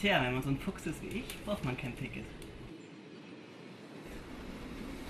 Tja, wenn man so ein Fuchs ist wie ich, braucht man kein Ticket.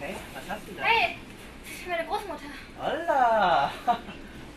Hey, was hast du da? Hey, ich bin meine Großmutter. Holla!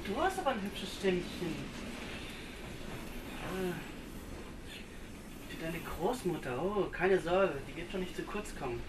Du hast aber ein hübsches Stimmchen. Ah. Für deine Großmutter, oh, keine Sorge, die wird schon nicht zu kurz kommen.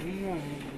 Mm.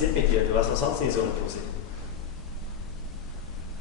Passiert mit dir? Du warst doch sonst nie so eine Pussy.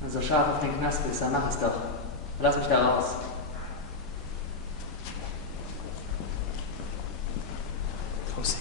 Also scharf auf den Knast bist, dann mach es doch. Lass mich da raus. Pussy.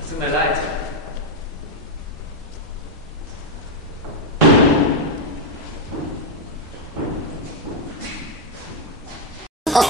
Es tut mir leid.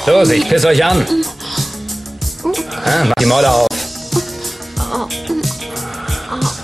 Los, ich piss euch an. Ah, mach die Maul auf. 哦嗯哦。